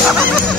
Ha ha ha ha!